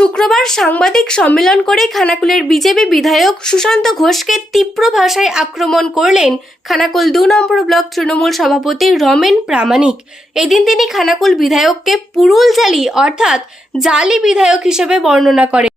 শুক্রবার সাংবাদিক সম্মেলন করে খানাকুলের বিজেপি বিধায়ক সুশান্ত ঘোষকে তীব্র ভাষায় আক্রমণ করলেন খানাকুল দু নম্বর ব্লক তৃণমূল সভাপতি রমেন প্রামাণিক। এদিন তিনি খানাকুল বিধায়ককে পুরুল জালি অর্থাৎ জালি বিধায়ক হিসেবে বর্ণনা করেন।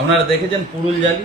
আপনারা দেখেছেন পুরুল জালি?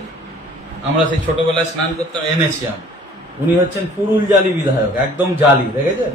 আমরা সেই ছোটবেলায় স্নান করতাম, এনেছি উনি হচ্ছেন পুরুল জালি বিধায়ক, একদম জালি, দেখেছেন?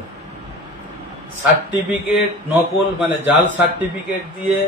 সার্টিফিকেট নকল মানে জাল সার্টিফিকেট দিয়ে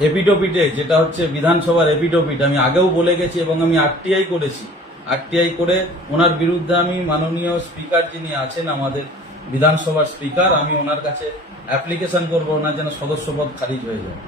এপিডোপিটে যেটা হচ্ছে বিধানসভার এপিডোপিট আমি আগেও বলে গেছি এবং আমি আরটিআই করেছি। আরটিআই করে ওনার বিরুদ্ধে আমি মাননীয় স্পিকার যিনি আছেন, আমাদের বিধানসভার স্পিকার, আমি ওনার কাছে অ্যাপ্লিকেশন করব, ওনার যেন সদস্যপদ খারিজ হয়ে যায়।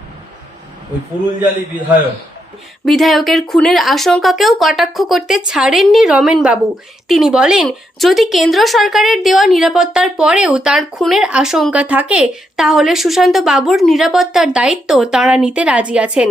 ওই পুরুলজালি বিধায়ক বিধায়কের খুনের আশঙ্কাকেও কটাক্ষ করতে ছাড়েননি রমেন বাবু তিনি বলেন, যদি কেন্দ্র সরকারের দেওয়া নিরাপত্তার পরেও তার খুনের আশঙ্কা থাকে, তাহলে সুশান্ত বাবুর নিরাপত্তার দায়িত্ব তাঁরা নিতে রাজি আছেন।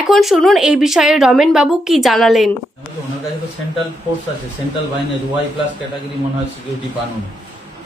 এখন শুনুন এই বিষয়ে রমেন বাবু কি জানালেন।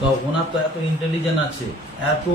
তো ওনার তো এত ইন্টেলিজেন্ট আছে, এত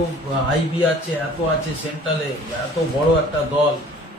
আইবি আছে, এত আছে সেন্ট্রালে এত বড় একটা দল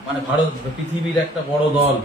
মানে ভারত, পৃথিবীর একটা বড় দল।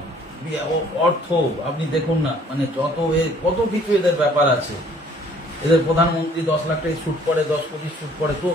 অর্থ, আপনি দেখুন না মানে যত এ, কত কিছু এদের ব্যাপার আছে। এদের প্রধানমন্ত্রী দশ লাখ টাকা শ্যুট করে, দশ কোটি শ্যুট করে। তো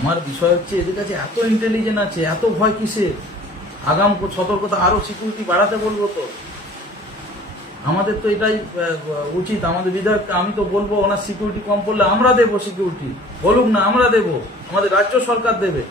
আমার বিষয় হচ্ছে, এদের কাছে এত ইন্টেলিজেন্ট আছে, এত ভয় কিসে আগাম সতর্কতা আরও সিকিউরিটি বাড়াতে বলব তো। আমাদের তো এটাই উচিত। আমাদের বিধায়ক আমি তো বলব, ওনার সিকিউরিটি কম পড়লে আমরা দেবো সিকিউরিটি বলুক না, আমরা দেবো। আমাদের রাজ্য সরকার দেবে।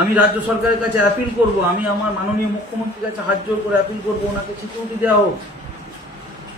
আমি রাজ্য সরকারের কাছে অ্যাপিল করব, আমি আমার মাননীয় মুখ্যমন্ত্রীর কাছে হাত জোর করে অ্যাপিল করব, ওনাকে সিকিউরিটি দেওয়া হোক।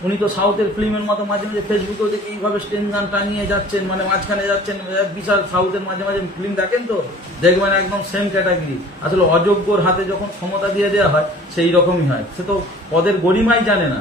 উনি তো সাউথের ফিল্মের মতো মাঝে মাঝে ফেসবুকেও দেখি এইভাবে স্টেন গান টানিয়ে যাচ্ছেন মানে মাঝখানে যাচ্ছেন বিশাল সাউথের মাঝে মাঝে ফিল্ম দেখেন তো? দেখবেন একদম সেম ক্যাটাগরি আসলে অযোগ্যর হাতে যখন ক্ষমতা দিয়ে দেওয়া হয়, সেই রকমই হয়। সে তো পদের গরিমাই জানে না।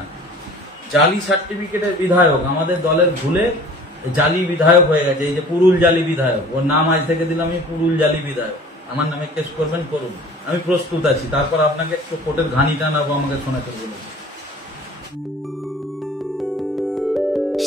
জালি সার্টিফিকেটের বিধায়ক, আমাদের দলের ভুলে জালি বিধায়ক হয়ে গেছে, এই যে পুরুল জালি বিধায়ক। ওর নাম আজ থেকে দিলাম আমি পুরুল জালি বিধায়ক। আমার নামে কেস করবেন, করুন। আমি প্রস্তুত আছি। তারপর আপনাকে একটু কোর্টের ঘানি টানাবো আমাকে শোনাতে বলুন।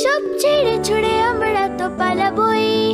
সব ছেড়ে ছুড়ে আমরা তো পালাবই।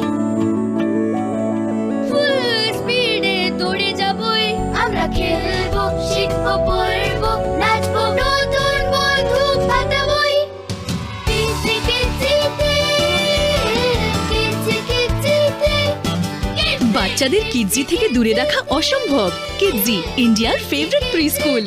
বাচ্চাদের কিডজি থেকে দূরে রাখা অসম্ভব। কিডজি, ইন্ডিয়ার ফেভারিট প্রি স্কুল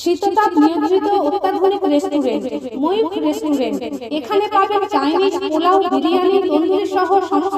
শীততাপ নিয়ন্ত্রিত অত্যাধুনিক রেস্টুরেন্ট ময়ূখ রেস্টুরেন্ট এখানে পাবেন চাইনিজ পোলাও, বিরিয়ানি, তন্দুরি সহ সমস্ত